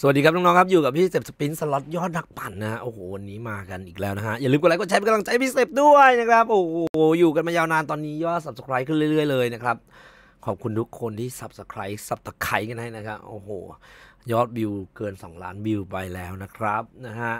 สวัสดีครับ น้อง ๆ ครับ อยู่กับพี่เซฟสปินสล็อตยอดนักปั่นนะฮะโอ้โหวันนี้มากันอีกแล้วนะฮะ อย่าลืมกดไลค์กดแชร์เป็นกำลังใจพี่เซฟด้วยนะครับ โอ้โห อยู่กันมายาวนานตอนนี้ยอด subscribe ขึ้นเรื่อย ๆ เลยนะครับ ขอบคุณทุกคนที่ subscribe สับตะไคร้กันให้นะครับ โอ้โห ยอดวิวเกิน 2 ล้านวิวไปแล้วนะครับนะฮะ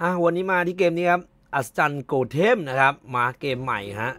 อะวันนี้มาที่เกมนี้ครับอัศจรรย์โกเทมนะครับมาเกมใหม่ฮะ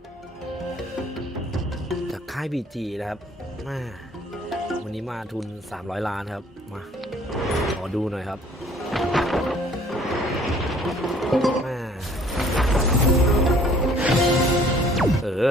จากค่าย PG นะครับมา วันนี้มาทุน 300 ล้านครับ มา ขอดูหน่อยครับอ่าเออ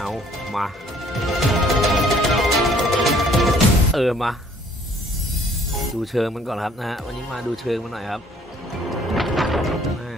เอา มา เออ มา ดูเชิงมันก่อนครับนะฮะ วันนี้มาดูเชิงมันหน่อยครับมา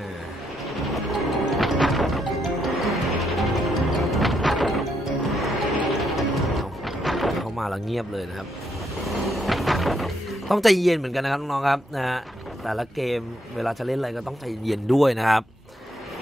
แล้วเงียบเลยนะครับ ต้องใจเย็นเหมือนกันนะครับน้องๆครับนะฮะแต่ละเกมเวลาจะเล่นอะไรก็ต้องใจเย็นด้วยนะครับ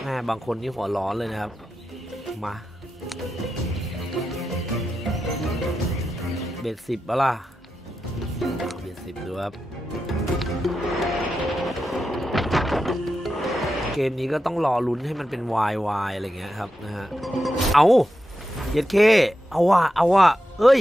แม่บางคนนี่หัวร้อนเลยนะครับ มาเบ็ดสิบปะล่ะเบ็ดสิบดูครับ เกมนี้ก็ต้องรอลุ้นให้มันเป็นวายวายอะไรเงี้ยครับนะฮะ เอาเย็ดเค เอาว่ะ เอาว่ะเอ้ย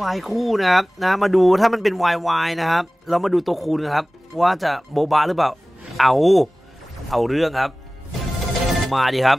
วายคู่นะครับนะมาดูถ้ามันเป็นวายวายนะครับ เรามาดูตัวคูณครับ ว่าจะโบบะหรือเปล่า เอาเอาเรื่องครับ มาดิครับ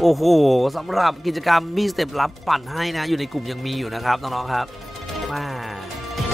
โอ้โหสำหรับกิจกรรมมีสเต็ปรับปั่นให้นะ อยู่ในกลุ่มยังมีอยู่นะครับน้องๆครับมา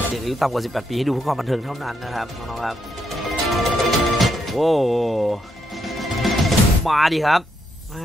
เด็กอายุต่ำกว่า 18 ปีให้ดูเพื่อความบันเทิงเท่านั้นนะครับน้องๆครับโอ้มาดิครับมา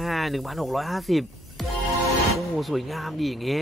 1,650โอ้โหสวยงามดีอย่างงี้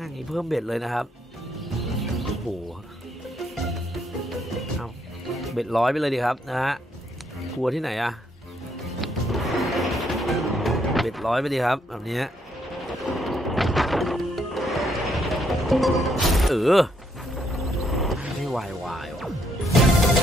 อันนี้เพิ่ม bet เลยนะครับ โอ้โหเอา bet ร้อยไปเลยดีครับนะฮะกลัวที่ไหนอะ bet ร้อยไปดีครับ แบบนี้ เออ ไม่วายวายว่ะ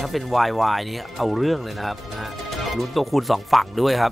ถ้าเป็นวายวายนี้เอาเรื่องเลยนะครับนะฮะลุ้นตัวคูณสองฝั่งด้วยครับ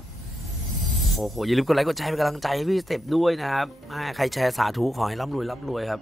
โอ้โห อย่าลืมกดไลค์กดแชร์เป็นกำลังใจพี่สเต็ปด้วยนะครับใครแชร์สาธุขอให้ร่ำรวยร่ำรวยครับ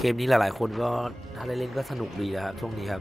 เกมนี้หลาย ๆ คนก็ถ้าได้เล่นก็สนุกดีนะครับ ช่วงนี้ครับ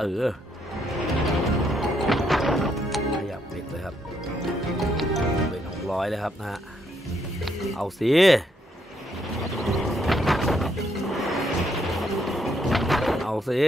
เออขยับเบ็ดเลยครับเบ็ดหกร้อยเลยครับนะฮะเอาสิเอาสิ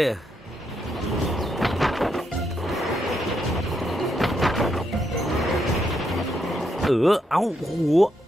เออ เอาโห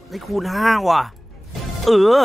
ได้คูณห้าว่ะ เออ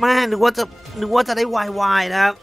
แม่นึกว่าจะนึกว่าจะได้วายวายนะครับ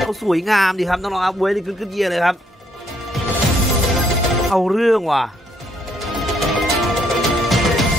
เอาสวยงามดีครับน้องๆครับเว้ยนี่ขึ้นขึ้นเยียเลยครับ เอาเรื่องว่ะ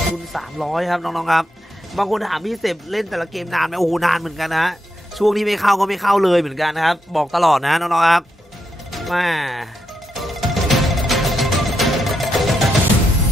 คูณสามร้อยครับน้องๆครับ บางคนถามพี่เสพเล่นแต่ละเกมนานไหมโอ้โหนานเหมือนกันนะช่วงที่ไม่เข้าก็ไม่เข้าเลยเหมือนกันนะครับ บอกตลอดนะน้องๆครับแม่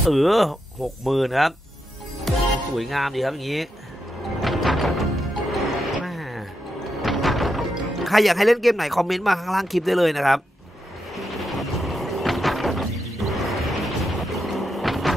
เออหกหมื่นครับ สวยงามดีครับอย่างนี้ใครอยากให้เล่นเกมไหน คอมเมนต์มาข้างล่างคลิปได้เลยนะครับ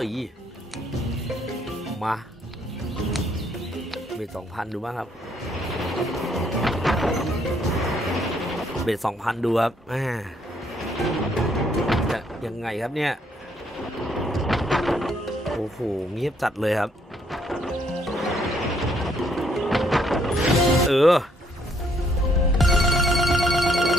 อีมาเบ็ดสองพันดูบ้างครับ เบ็ดสองพันดูครับอ่าจะยังไงครับเนี่ย โอ้โหเงียบจัดเลยครับ เออ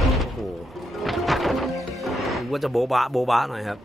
โอ้โหว่าจะโบบะโบบะหน่อยครับ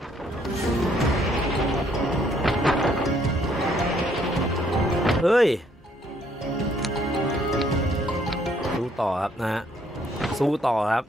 เฮ้ย สู้ต่อครับนะฮะสู้ต่อครับ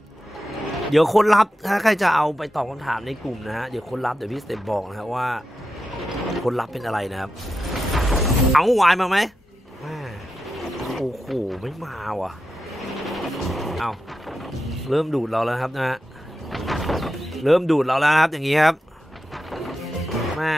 เดี๋ยวคนรับถ้าใครจะเอาไปตอบคำถามในกลุ่มนะฮะเดี๋ยวคนรับเดี๋ยวพี่สเต็ปบอกนะครับว่า คนรับเป็นอะไรนะครับ เอาวายมาไหมม่โอ้โหไม่มาว่ะ เอาเริ่มดูดเราแล้วครับนะฮะเริ่มดูดเราแล้วครับอย่างนี้ครับม่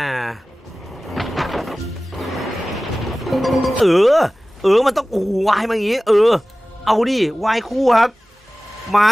เออ เออมันต้องโอ้วายมาอย่างนี้ เออ เอาดิวายคู่ครับ มา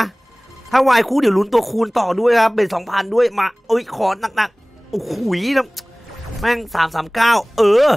ถ้าวายคู่เดี๋ยวลุ้นตัวคูณต่อด้วยครับ เป็นสองพันด้วยมาเอ้ยขอหนักๆโอ้โหน้ำแม่งสามสามเก้าเออ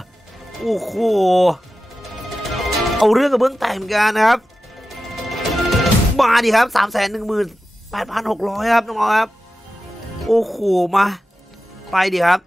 โอ้โหเอาเรื่องกับเบื้องแต่งกันนะครับ มาดิครับสามแสนหนึ่งหมื่นแปดพันหกร้อยครับน้องครับ โอ้โหมา ไปดิครับ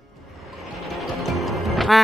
อ่า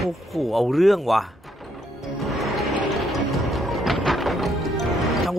โอ้โหเอาเรื่องว่ะ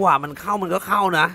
หวะมันเข้ามันก็เข้านะ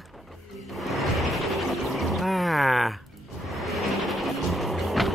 อ่า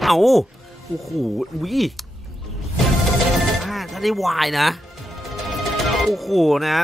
เอาโอ้โหวิอาถ้าได้วายนะ โอ้โหนะ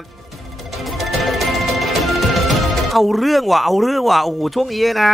เอาเรื่องว่ะเอาเรื่องว่ะโอ้โหช่วงนี้นะ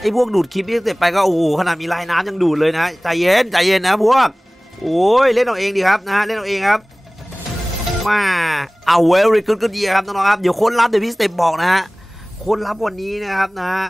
ไอ้พวกดูดคลิปที่เสร็จไปก็โอ้โหขนาดมีลายน้ำยังดูดเลยนะใจเย็นใจเย็นนะพวกโอ้ยเล่นเอาเองดีครับนะเล่นเอาเองครับ มาเอาเวลริกก็ดีครับน้องๆครับเดี๋ยวคนรับเดี๋ยวพี่สเต็ปบอกนะฮะคนรับวันนี้นะครับนะฮะ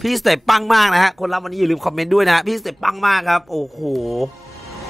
พี่สเต็ปปังมากนะฮะคนรับวันนี้อย่าลืมคอมเมนต์ด้วยนะพี่สเต็ปปังมากครับ โอ้โห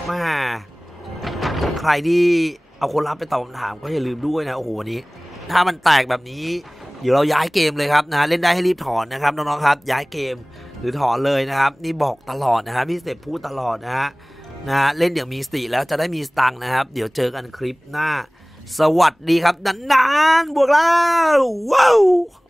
มาใครที่เอาคนรับไปตอบคำถามก็อย่าลืมด้วยนะโอ้โหวันนี้ ถ้ามันแตกแบบนี้ เดี๋ยวเราย้ายเกมเลยครับนะเล่นได้ให้รีบถอนนะครับน้องๆครับ ย้ายเกมหรือถอนเลยนะครับ นี่บอกตลอดนะครับพี่สเต็ปพูดตลอดนะฮะนะฮะเล่นอย่างมีสติแล้วจะได้มีสตังค์นะครับ เดี๋ยวเจอกันคลิปหน้า สวัสดีครับนานๆบวกแล้วว้าว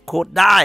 โคตรได้